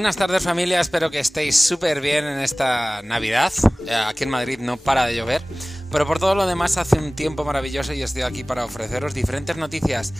Buenas tardes familia, espero que estéis súper bien en esta Navidad. Eh, aquí en Madrid no para de llover, pero por todo lo demás hace un tiempo maravilloso y estoy aquí para ofreceros diferentes noticias.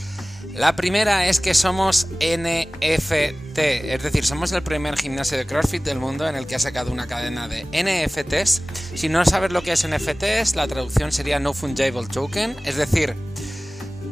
La primera es que somos NFT, es decir, somos el primer gimnasio de CrossFit del mundo en el que ha sacado una cadena de NFTs. Si no sabes lo que es NFTs, la traducción sería No Fungible Token, es decir,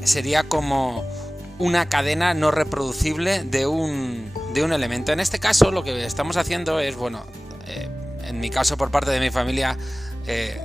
sería como una cadena no reproducible de un, de un elemento. En este caso lo que estamos haciendo es, bueno, eh, en mi caso por parte de mi familia, eh,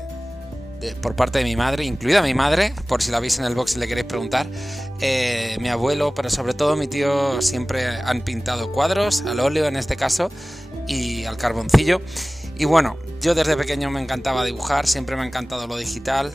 por parte de mi madre, incluida mi madre, por si la veis en el box y le queréis preguntar, eh, mi abuelo, pero sobre todo mi tío, siempre han pintado cuadros, al óleo en este caso, y al carboncillo. Y bueno, yo desde pequeño me encantaba dibujar, siempre me ha encantado lo digital,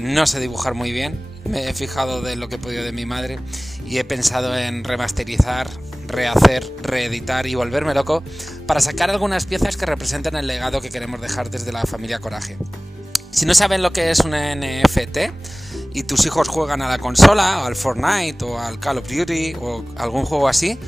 no sé dibujar muy bien, me he fijado de lo que he podido de mi madre y he pensado en remasterizar, rehacer, reeditar y volverme loco para sacar algunas piezas que representen el legado que queremos dejar desde la familia Coraje. Si no saben lo que es un NFT y tus hijos juegan a la consola, o al Fortnite, o al Call of Duty, o algún juego así,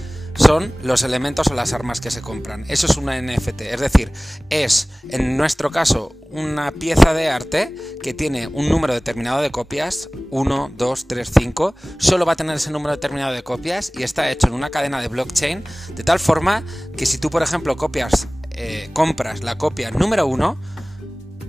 son los elementos o las armas que se compran. Eso es una NFT, es decir, es en nuestro caso una pieza de arte que tiene un número determinado de copias, 1, 2, 3, 5, solo va a tener ese número determinado de copias y está hecho en una cadena de blockchain de tal forma que si tú, por ejemplo, copias, eh, compras la copia número 1,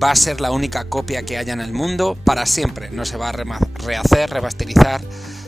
va a ser la única copia que haya en el mundo para siempre, no se va a rehacer, remasterizar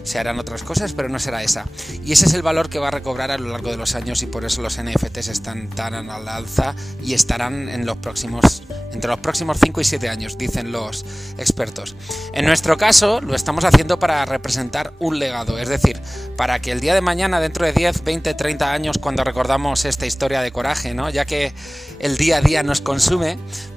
se harán otras cosas, pero no será esa. Y ese es el valor que va a recobrar a lo largo de los años y por eso los NFTs están tan al alza y estarán en los próximos entre los próximos 5 y 7 años, dicen los expertos. En nuestro caso, lo estamos haciendo para representar un legado, es decir, para que el día de mañana, dentro de 10, 20, 30 años, cuando recordamos esta historia de coraje, ¿no? ya que el día a día nos consume,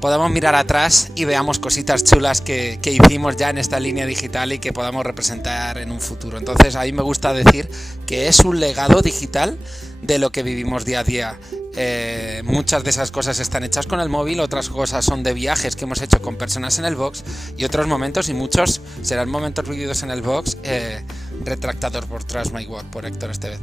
podamos mirar atrás y veamos cositas chulas que, que hicimos ya en esta línea digital y que podamos representar en un futuro entonces a mí me gusta decir que es un legado digital de lo que vivimos día a día. Eh, muchas de esas cosas están hechas con el móvil, otras cosas son de viajes que hemos hecho con personas en el box y otros momentos, y muchos serán momentos vividos en el box, eh, retractados por Trust My Work, por Héctor Estevez.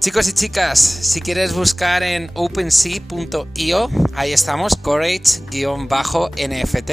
Chicos y chicas, si quieres buscar en OpenSea.io, ahí estamos, Courage-NFT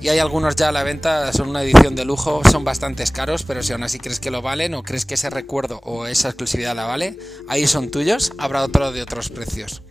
y hay algunos ya a la venta, son una edición de lujo, son bastante caros, pero si aún así crees que lo valen o crees que ese recuerdo o esa exclusividad la vale, ahí son tuyos, habrá otro de otros precios.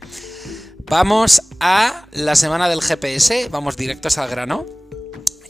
Vamos a la semana del GPS, vamos directos al grano.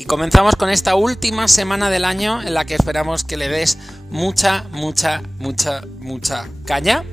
Comenzamos con esta última semana del año en la que esperamos que le des mucha, mucha, mucha, mucha caña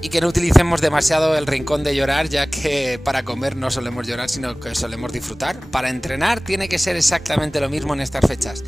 y que no utilicemos demasiado el rincón de llorar, ya que para comer no solemos llorar, sino que solemos disfrutar. Para entrenar tiene que ser exactamente lo mismo en estas fechas.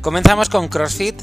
Comenzamos con CrossFit.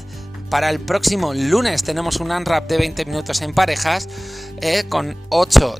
Para el próximo lunes tenemos un unwrap de 20 minutos en parejas eh, con 8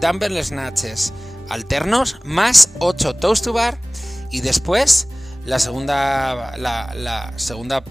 dumbbell snatches alternos más 8 toast to bar y después la segunda la, la segunda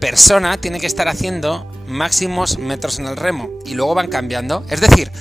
persona tiene que estar haciendo máximos metros en el remo y luego van cambiando. Es decir,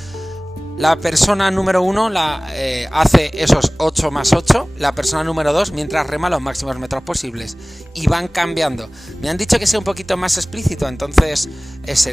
la persona número uno la, eh, hace esos 8 más 8, la persona número 2 mientras rema los máximos metros posibles y van cambiando. Me han dicho que sea un poquito más explícito, entonces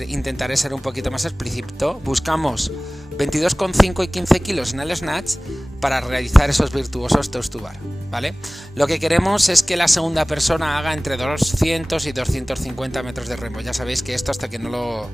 intentaré ser un poquito más explícito. Buscamos 22,5 y 15 kilos en el snatch para realizar esos virtuosos toast to bar, ¿vale? Lo que queremos es que la segunda persona haga entre 200 y 250 metros de remo. Ya sabéis que esto hasta que no lo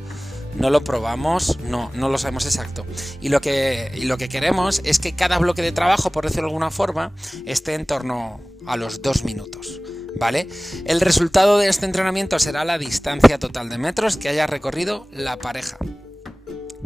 no lo probamos, no, no lo sabemos exacto. Y lo, que, lo que queremos es que cada bloque de trabajo, por decirlo de alguna forma, esté en torno a los dos minutos. ¿Vale? El resultado de este entrenamiento será la distancia total de metros que haya recorrido la pareja.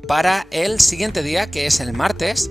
Para el siguiente día, que es el martes,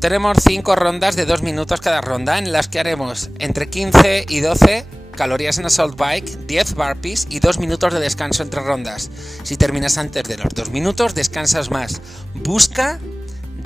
tenemos 5 rondas de 2 minutos cada ronda en las que haremos entre 15 y 12 calorías en Assault Bike, 10 burpees y 2 minutos de descanso entre rondas. Si terminas antes de los 2 minutos, descansas más. Busca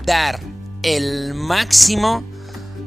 dar el máximo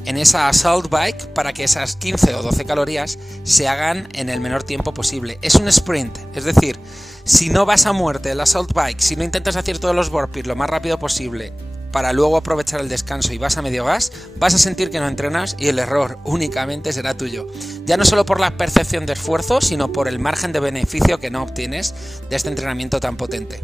en esa Assault Bike para que esas 15 o 12 calorías se hagan en el menor tiempo posible. Es un sprint, es decir, si no vas a muerte el Assault Bike, si no intentas hacer todos los burpees lo más rápido posible para luego aprovechar el descanso y vas a medio gas, vas a sentir que no entrenas y el error únicamente será tuyo. Ya no solo por la percepción de esfuerzo, sino por el margen de beneficio que no obtienes de este entrenamiento tan potente.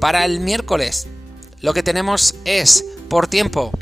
Para el miércoles, lo que tenemos es por tiempo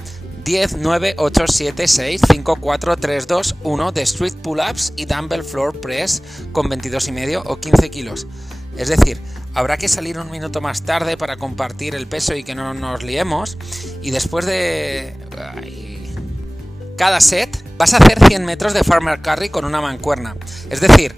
10, 9, 8, 7, 6, 5, 4, 3, 2, 1 de Street Pull-Ups y Dumbbell Floor Press con 22,5 o 15 kilos. Es decir, habrá que salir un minuto más tarde para compartir el peso y que no nos liemos. Y después de cada set vas a hacer 100 metros de farmer carry con una mancuerna. Es decir,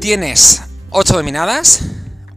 tienes 8 dominadas,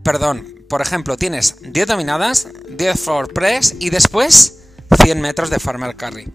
perdón, por ejemplo, tienes 10 dominadas, 10 floor press y después 100 metros de farmer carry.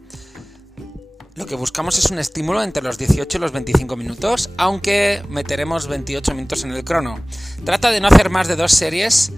Lo que buscamos es un estímulo entre los 18 y los 25 minutos, aunque meteremos 28 minutos en el crono. Trata de no hacer más de dos series,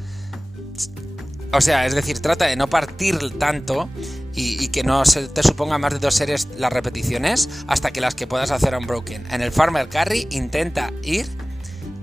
o sea, es decir, trata de no partir tanto y, que no se te suponga más de dos series las repeticiones hasta que las que puedas hacer unbroken. En el farmer carry intenta ir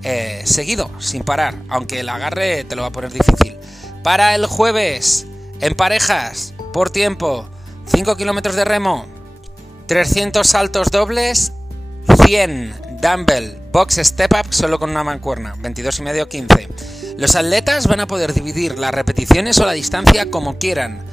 eh, seguido, sin parar, aunque el agarre te lo va a poner difícil. Para el jueves, en parejas, por tiempo, 5 kilómetros de remo, 300 saltos dobles, 100 dumbbell box step up solo con una mancuerna, 22 y medio 15. Los atletas van a poder dividir las repeticiones o la distancia como quieran,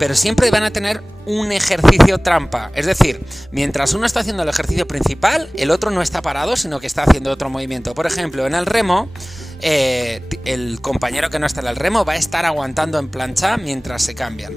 pero siempre van a tener un ejercicio trampa. Es decir, mientras uno está haciendo el ejercicio principal, el otro no está parado, sino que está haciendo otro movimiento. Por ejemplo, en el remo, eh, el compañero que no está en el remo va a estar aguantando en plancha mientras se cambian.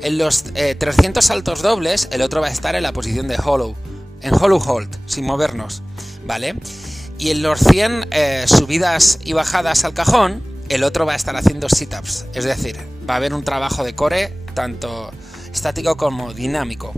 En los 300 eh, saltos dobles, el otro va a estar en la posición de hollow, en hollow hold, sin movernos, ¿vale? Y en los 100 eh, subidas y bajadas al cajón, el otro va a estar haciendo sit-ups, es decir, va a haber un trabajo de core tanto estático como dinámico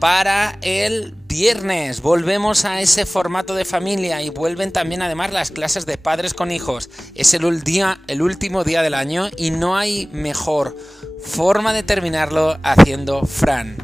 para el viernes. Volvemos a ese formato de familia y vuelven también además las clases de padres con hijos. Es el, día, el último día del año y no hay mejor forma de terminarlo haciendo Fran.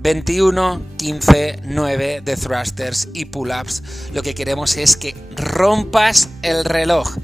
21, 15, 9 de thrusters y pull-ups. Lo que queremos es que rompas el reloj.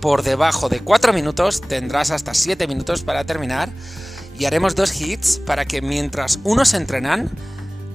Por debajo de 4 minutos tendrás hasta 7 minutos para terminar y haremos dos hits para que mientras unos entrenan,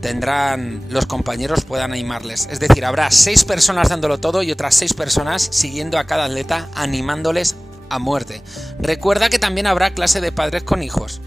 tendrán los compañeros puedan animarles. Es decir, habrá seis personas dándolo todo y otras seis personas siguiendo a cada atleta animándoles a muerte. Recuerda que también habrá clase de padres con hijos.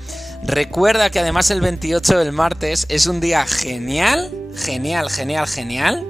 Recuerda que además el 28 del martes es un día genial, genial, genial, genial,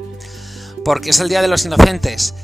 porque es el Día de los Inocentes.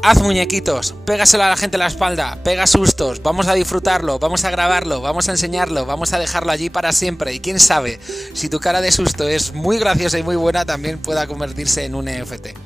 Haz muñequitos, pégaselo a la gente en la espalda, pega sustos, vamos a disfrutarlo, vamos a grabarlo, vamos a enseñarlo, vamos a dejarlo allí para siempre. Y quién sabe, si tu cara de susto es muy graciosa y muy buena, también pueda convertirse en un EFT.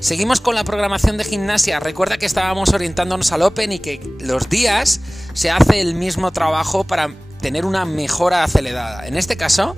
Seguimos con la programación de gimnasia. Recuerda que estábamos orientándonos al Open y que los días se hace el mismo trabajo para tener una mejora acelerada. En este caso,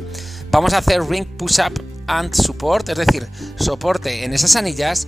vamos a hacer ring push-up and support, es decir, soporte en esas anillas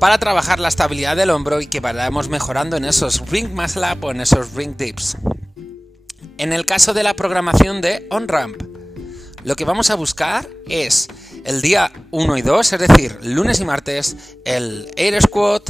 para trabajar la estabilidad del hombro y que vayamos mejorando en esos ring up o en esos ring dips. En el caso de la programación de on-ramp, lo que vamos a buscar es el día 1 y 2, es decir, lunes y martes, el air squat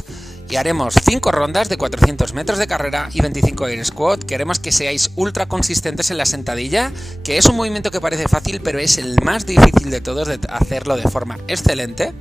y haremos 5 rondas de 400 metros de carrera y 25 air squat. Queremos que seáis ultra consistentes en la sentadilla, que es un movimiento que parece fácil, pero es el más difícil de todos de hacerlo de forma excelente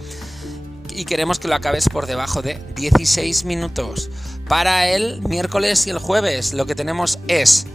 y queremos que lo acabes por debajo de 16 minutos. Para el miércoles y el jueves lo que tenemos es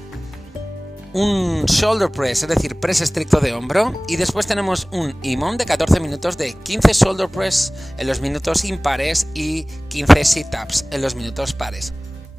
un shoulder press, es decir, press estricto de hombro. Y después tenemos un imón de 14 minutos de 15 shoulder press en los minutos impares y 15 sit-ups en los minutos pares.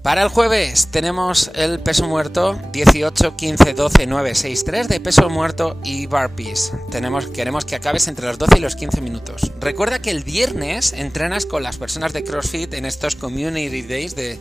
Para el jueves tenemos el peso muerto 18, 15, 12, 9, 6, 3 de peso muerto y barpees. Tenemos, queremos que acabes entre los 12 y los 15 minutos. Recuerda que el viernes entrenas con las personas de CrossFit en estos Community Days de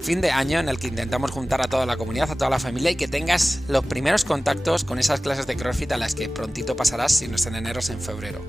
fin de año en el que intentamos juntar a toda la comunidad, a toda la familia y que tengas los primeros contactos con esas clases de CrossFit a las que prontito pasarás si no es en enero es en febrero.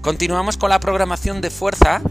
Continuamos con la programación de fuerza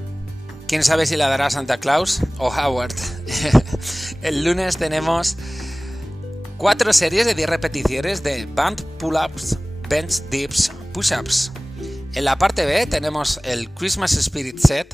Quién sabe si la dará Santa Claus o Howard. el lunes tenemos cuatro series de 10 repeticiones de band pull-ups, bench dips, push-ups. En la parte B tenemos el Christmas Spirit Set,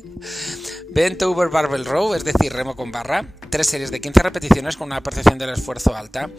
Bent over Barbell Row, es decir, remo con barra, tres series de 15 repeticiones con una percepción del esfuerzo alta.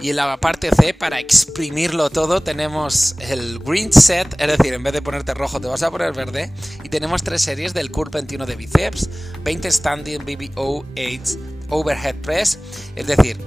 Y en la parte C, para exprimirlo todo, tenemos el Green Set, es decir, en vez de ponerte rojo te vas a poner verde. Y tenemos tres series del Curve 21 de bíceps, 20 Standing BBO 8 overhead press, es decir,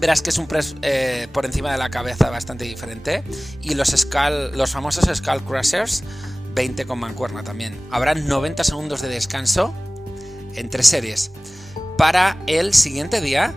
verás que es un press eh, por encima de la cabeza bastante diferente. Y los, skull, los famosos Skull Crushers, 20 con mancuerna también. Habrá 90 segundos de descanso entre series. Para el siguiente día,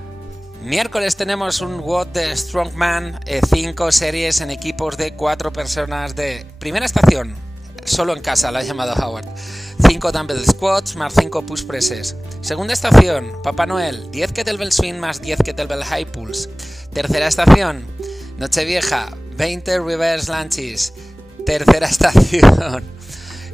miércoles tenemos un WOD de Strongman, 5 eh, series en equipos de 4 personas de primera estación, solo en casa, la ha llamado Howard. 5 dumbbell squats más 5 push presses. Segunda estación, Papá Noel, 10 kettlebell swing más 10 kettlebell high pulse. Tercera estación, Nochevieja, 20 reverse lunges. Tercera estación,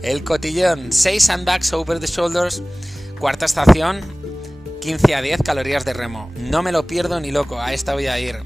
el cotillón, 6 sandbags over the shoulders. Cuarta estación, 15 a 10 calorías de remo. No me lo pierdo ni loco, a esta voy a ir.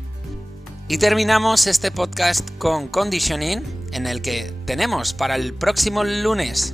Y terminamos este podcast con conditioning, en el que tenemos para el próximo lunes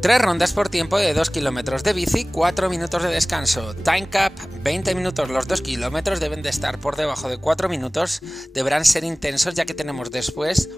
Tres rondas por tiempo de 2 kilómetros de bici, 4 minutos de descanso. Time cap, 20 minutos. Los 2 kilómetros deben de estar por debajo de 4 minutos. Deberán ser intensos ya que tenemos después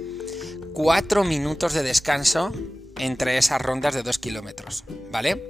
4 minutos de descanso entre esas rondas de 2 kilómetros. ¿Vale?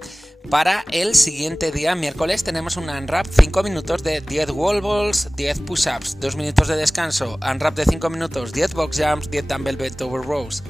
Para el siguiente día, miércoles, tenemos un unwrap 5 minutos de 10 wall balls, 10 push-ups, 2 minutos de descanso. Unwrap de 5 minutos, 10 box jumps, 10 dumbbell bent over rows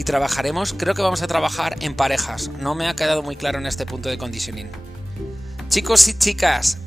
y trabajaremos, creo que vamos a trabajar en parejas. No me ha quedado muy claro en este punto de conditioning. Chicos y chicas,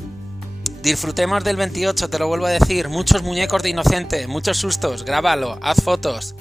disfrutemos del 28, te lo vuelvo a decir. Muchos muñecos de inocente, muchos sustos, grábalo, haz fotos.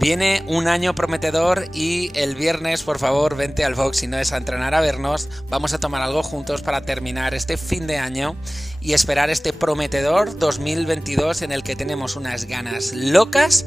Viene un año prometedor y el viernes, por favor, vente al box si no es a entrenar a vernos. Vamos a tomar algo juntos para terminar este fin de año y esperar este prometedor 2022 en el que tenemos unas ganas locas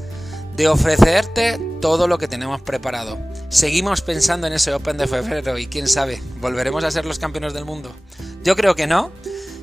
de ofrecerte todo lo que tenemos preparado. Seguimos pensando en ese Open de febrero y quién sabe, ¿volveremos a ser los campeones del mundo? Yo creo que no.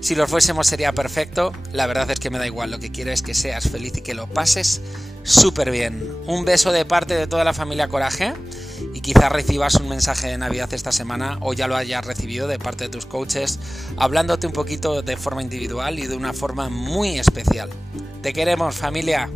Si lo fuésemos sería perfecto. La verdad es que me da igual. Lo que quiero es que seas feliz y que lo pases súper bien. Un beso de parte de toda la familia Coraje y quizás recibas un mensaje de Navidad esta semana o ya lo hayas recibido de parte de tus coaches hablándote un poquito de forma individual y de una forma muy especial. Te queremos familia.